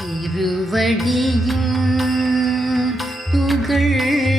திருவடியின் துகள்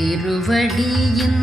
திருவடியின்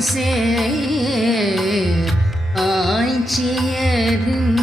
பூசே ஆய்ச்சியரின்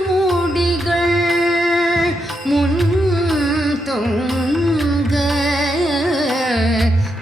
திருமுடிகள் முன் தொங்க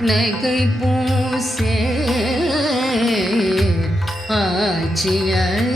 நகை பூசே ஆய்ச்சியர்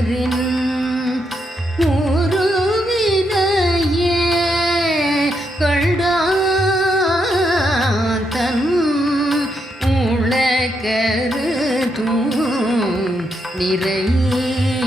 உலகருதும்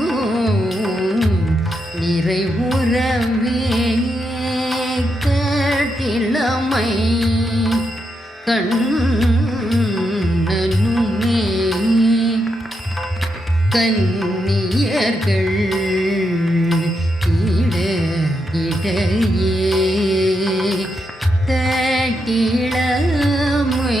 இடையே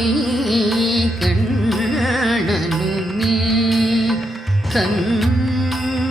கண்ணனுமே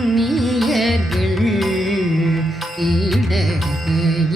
கன்னியர்கள் இட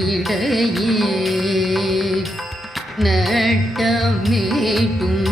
இடையே நட்டமேட்டும்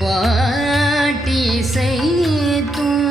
பாட்டி செய்தும்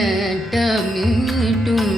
நட்டமீட்டும்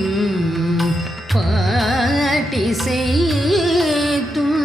பாட்டி செய்தும்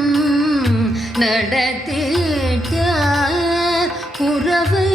நடத்திட்ட குறவை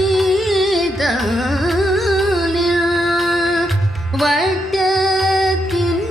தானில் வட்டத்தின்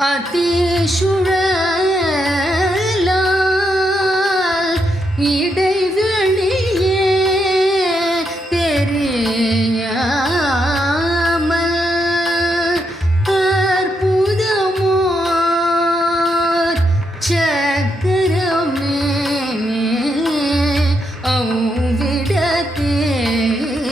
अतिशुर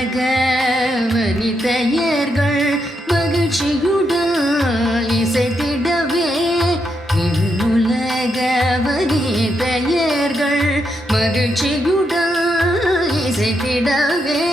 விண்ணுலக வனிதையர்கள் மகிழ்ச்சியுடன் இசைத்திடவே. விண்ணுலக வனிதையர்கள் மகிழ்ச்சியுடன் இசைத்திடவே.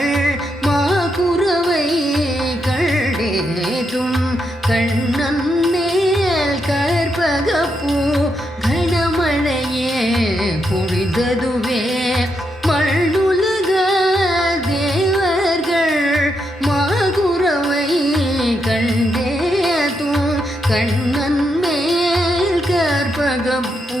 கற்பகப்பூ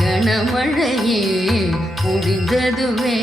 கனமழையே பொழிந்ததுவே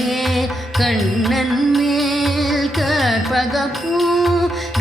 கண்ணன் மேல் கற்பகப்பூ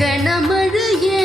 கனமழையே.